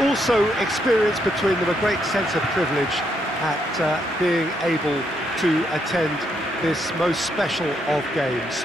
also experience between them a great sense of privilege at uh, being able to attend this most special of games.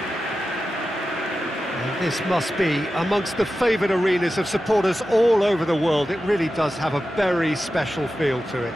This must be amongst the favoured arenas of supporters all over the world. It really does have a very special feel to it.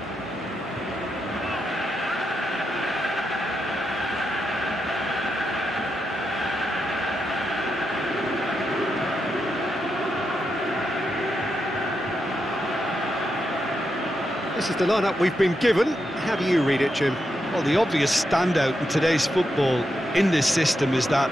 This is the lineup we've been given. How do you read it, Jim? Well, the obvious standout in today's football in this system is that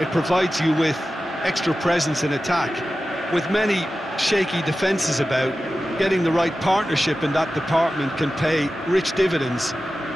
it provides you with extra presence in attack. With many shaky defences about, getting the right partnership in that department can pay rich dividends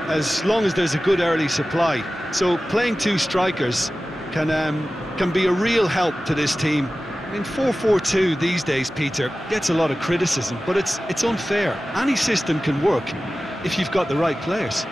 as long as there's a good early supply. So playing two strikers can um, can be a real help to this team I mean, 4-4-2 these days, Peter, gets a lot of criticism, but it's it's unfair. Any system can work if you've got the right players.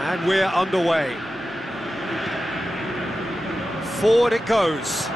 And we're underway. Forward it goes.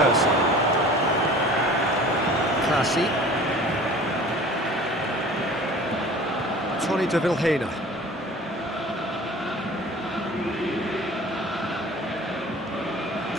Persie. Clasie. Tonny de Vilhena.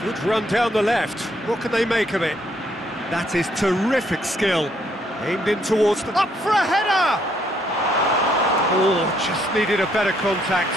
Good run down the left. What can they make of it? That is terrific skill. Aimed in towards the... Up for a header! Oh, just needed a better contact.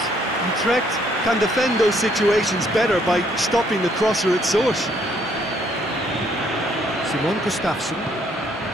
Utrecht can defend those situations better by stopping the crosser at source. Simon Gustafson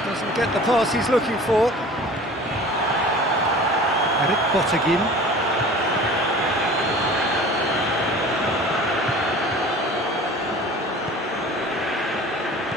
doesn't get the pass he's looking for. Eric Botteghin.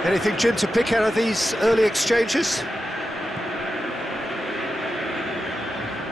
Anything, Jim, to pick out of these early exchanges?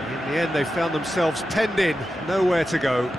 In the end, they found themselves penned in, nowhere to go.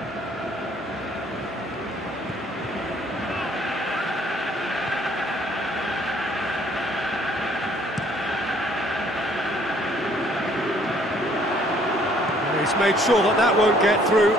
He's made sure that that won't get through.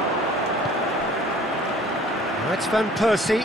That's Van Persie.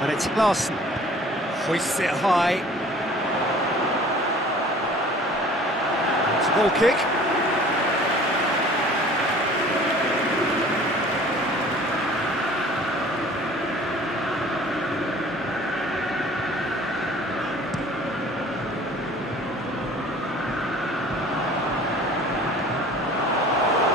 And it's Larsson. Hoists it high. It's a goal kick.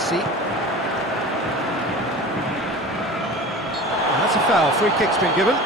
Clasie. That's a foul. Free kick's been given.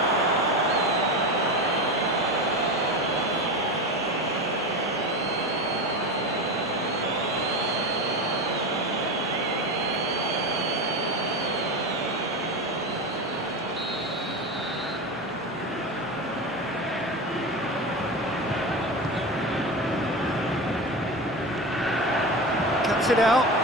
It out.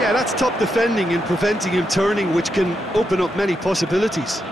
Yeah, that's top defending and preventing him turning, which can open up many possibilities.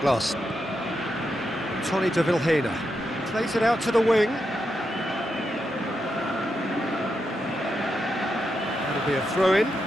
Glass. Tonny de Vilhena plays it out to the wing. That'll be a throw-in.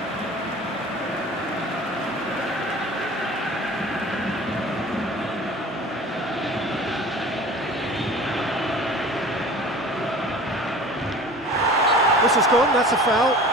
Gone, that's a foul.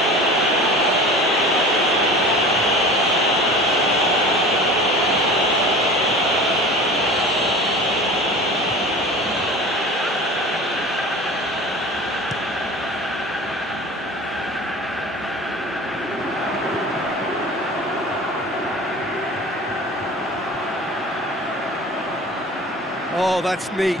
Oh, that's neat.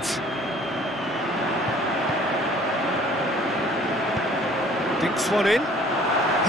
Dinks one in.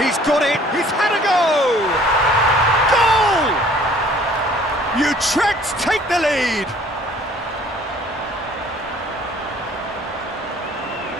He's got it. He's had a go. Goal! Utrecht take the lead.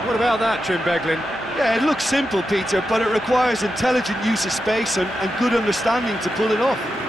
What about that, Jim Beglin? Yeah, it looks simple, Peter, but it requires intelligent use of space and, and good understanding to pull it off.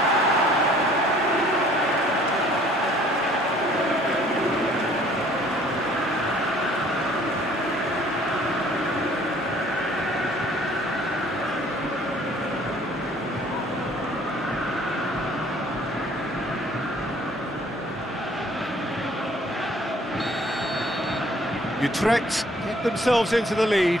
Utrecht get themselves into the lead.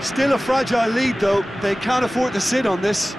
Still a fragile lead, though. They can't afford to sit on this.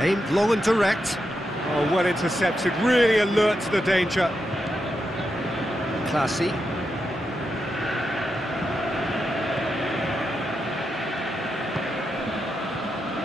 Aimed long and direct. Oh, well intercepted, really alert to the danger. Clasie.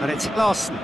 And it's Larsson.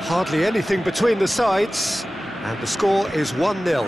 Hardly anything between the sides, and the score is 1-0.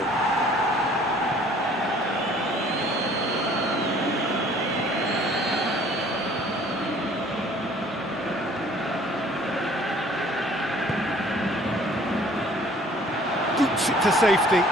boots it to safety.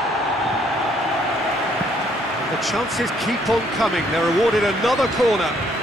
The chances keep on coming. They're awarded another corner.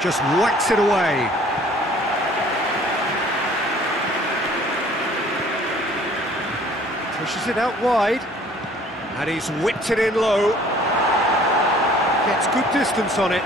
Just whacks it away. Pushes it out wide. And he's whipped it in low. Gets good distance on it.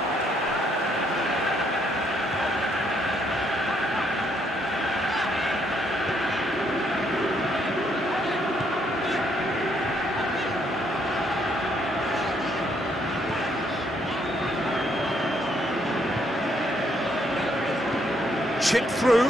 Chip through.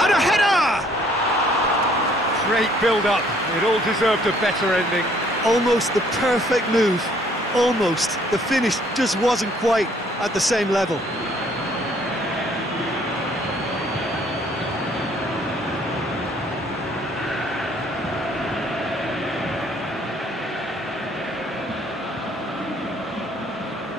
And a header! Great build-up. It all deserved a better ending. Almost the perfect move. Almost. The finish just wasn't quite at the same level.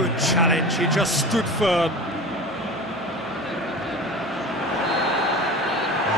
Good challenge, he just stood firm.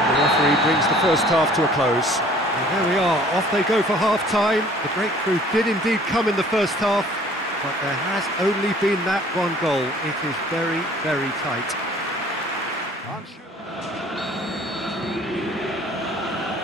The referee brings the first half to a close. And there we are, off they go for half-time. The breakthrough did indeed come in the first half, but there has only been that one goal. It is very, very tight.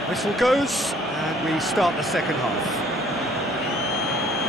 Whistle goes, and we start the second half.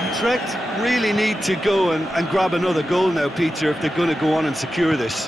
Utrecht really need to go and, and grab another goal now, Peter, if they're going to go on and secure this.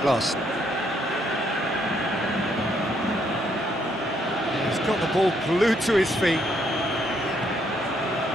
Glass. He's got the ball glued to his feet.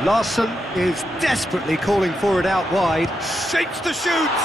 Larsson is desperately calling for it out wide. Shapes the shoots!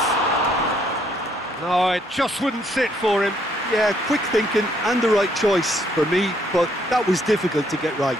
No, it just wouldn't sit for him. Yeah, quick thinking and the right choice for me, but that was difficult to get right.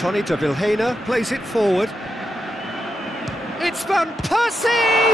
Tonny de Vilhena plays it forward. It's Van Persie!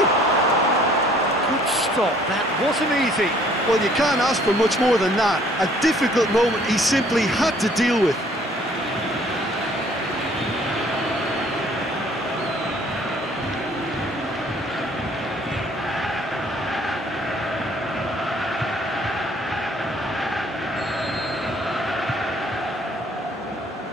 Good stop, that wasn't easy. Well, you can't ask for much more than that. A difficult moment he simply had to deal with.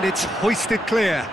And it's hoisted clear.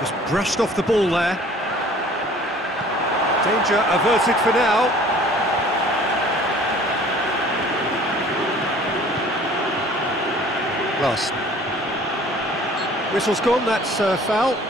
Just brushed off the ball there. Danger averted for now. Last. Whistle's gone, that's uh, foul.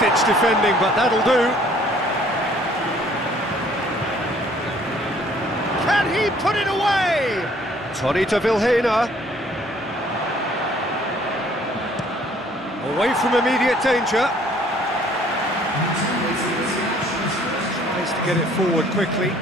Last-ditch defending, but that'll do. Can he put it away? Tonny de Vilhena. Away from immediate danger. Tries to get it forward quickly.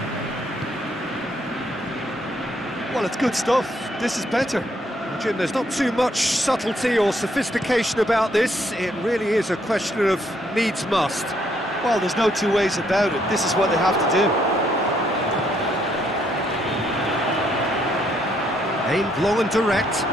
Well, it's good stuff. This is better. Jim, there's not too much subtlety or sophistication about this. It really is a question of needs must. Well, there's no two ways about it. This is what they have to do. Aimed long and direct.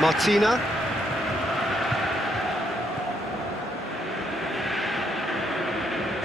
Martina.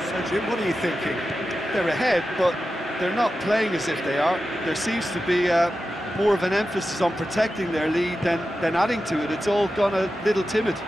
So, Jim, what are you thinking? They're ahead, but they're not playing as if they are. There seems to be uh, more of an emphasis on protecting their lead than, than adding to it. It's all gone a little timid.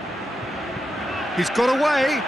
He's got away.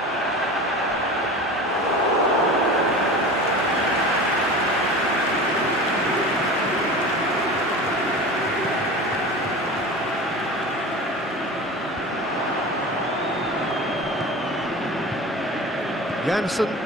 Janssen.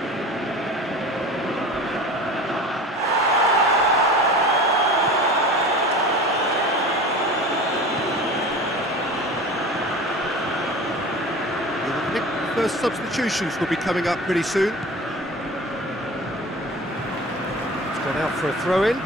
First substitutions will be coming up pretty soon. It's gone out for a throw-in.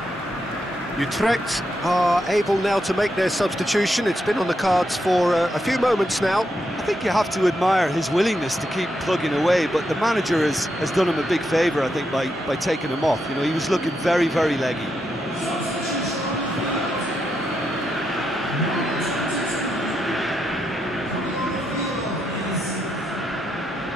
Utrecht are able now to make their substitution. It's been on the cards for uh, a few moments now. I think you have to admire his willingness to keep plugging away, but the manager has, has done him a big favour, I think, by, by taking him off. You know, he was looking very, very leggy.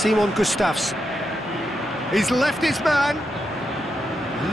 Simon Gustafs. He's left his man.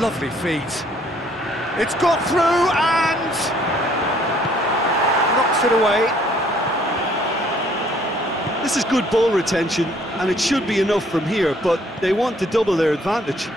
Lovely feet. It's got through and knocks it away. This is good ball retention, and it should be enough from here, but they want to double their advantage.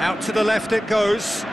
Out to the left it goes.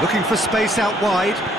Looking for space out wide.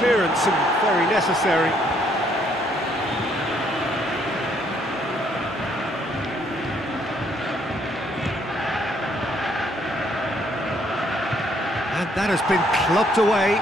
Clearance and very necessary. And that has been clubbed away.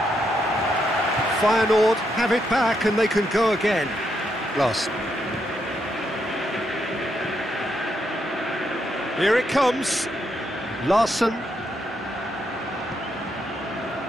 Feyenoord have it back and they can go again. Lost. Here it comes. Larsson.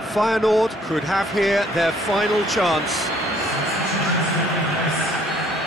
Feyenoord could have here their final chance.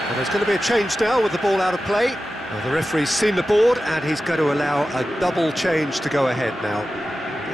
And there's going to be a change now with the ball out of play. Well, the referee's seen the board and he's going to allow a double change to go ahead now.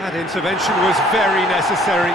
That intervention was very necessary.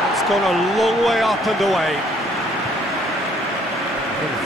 That's gone a long way up and away.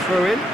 Throw in.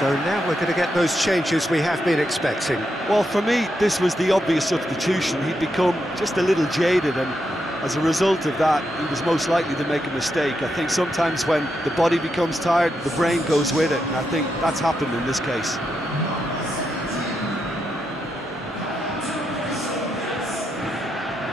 So now we're going to get those changes we have been expecting. Well, for me, this was the obvious substitution. He'd become just a little jaded, and as a result of that, he was most likely to make a mistake. I think sometimes when the body becomes tired, the brain goes with it, and I think that's happened in this case.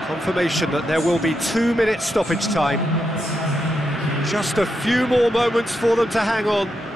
confirmation that there will be two minutes stoppage time. Just a few more moments for them to hang on.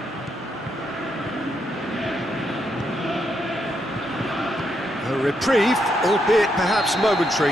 A reprieve, albeit perhaps momentary.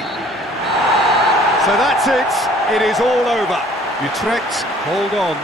So that's it, it is all over. Utrecht, hold on.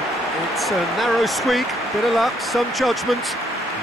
It's a narrow squeak, bit of luck, some judgment.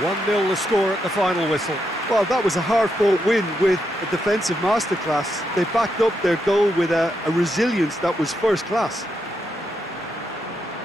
1-0 the score at the final whistle. Well, that was a hard-fought win with a defensive masterclass. They backed up their goal with a, a resilience that was first class.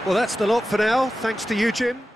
Well, that's the lot for now. Thanks to you, Jim.